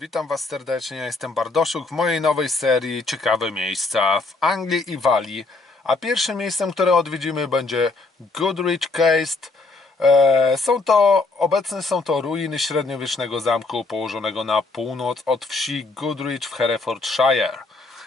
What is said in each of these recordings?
Witam Was serdecznie, jestem Bardoszuk w mojej nowej serii Ciekawe miejsca w Anglii i Walii. A pierwszym miejscem, które odwiedzimy będzie Goodrich Cast. E, Są to, obecnie są to ruiny średniowiecznego zamku położonego na północ od wsi Goodrich w Herefordshire.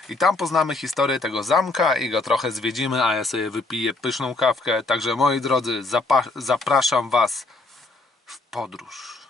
I tam poznamy historię tego zamka i go trochę zwiedzimy, a ja sobie wypiję pyszną kawkę. Także moi drodzy, zapraszam Was w podróż.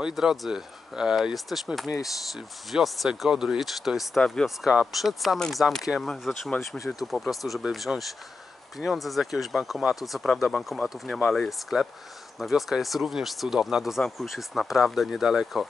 Moi drodzy, e, jesteśmy w, miejsc, w wiosce Godrich. To jest ta wioska przed samym zamkiem. Zatrzymaliśmy się tu po prostu, żeby wziąć pieniądze z jakiegoś bankomatu. Co prawda bankomatów nie ma, ale jest sklep. No wioska jest również cudowna. Do zamku już jest naprawdę niedaleko.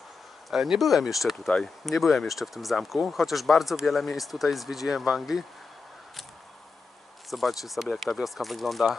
E, nie byłem jeszcze tutaj. Nie byłem jeszcze w tym zamku, chociaż bardzo wiele miejsc tutaj zwiedziłem w Anglii. Zobaczcie sobie jak ta wioska wygląda.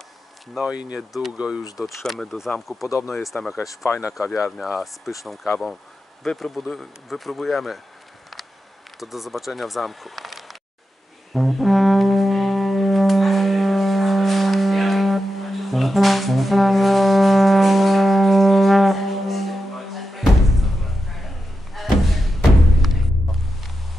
No i niedługo już dotrzemy do zamku. Podobno jest tam jakaś fajna kawiarnia z pyszną kawą. Wypróbu- wypróbujemy. To do zobaczenia w zamku.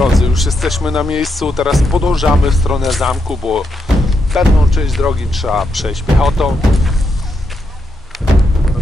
Drodzy, już jesteśmy na miejscu. Teraz podążamy w stronę zamku, bo pewną część drogi trzeba przejść piechotą.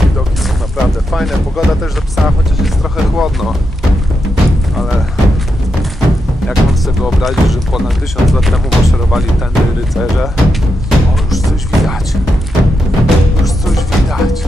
Widoki są naprawdę fajne. Pogoda też dopisała, chociaż jest trochę chłodno. Ale jak mam sobie wyobrazić, że ponad 1000 lat temu maszerowali tędy rycerze. O, już coś widać. Już coś widać.